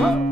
어?